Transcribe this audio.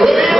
Amen.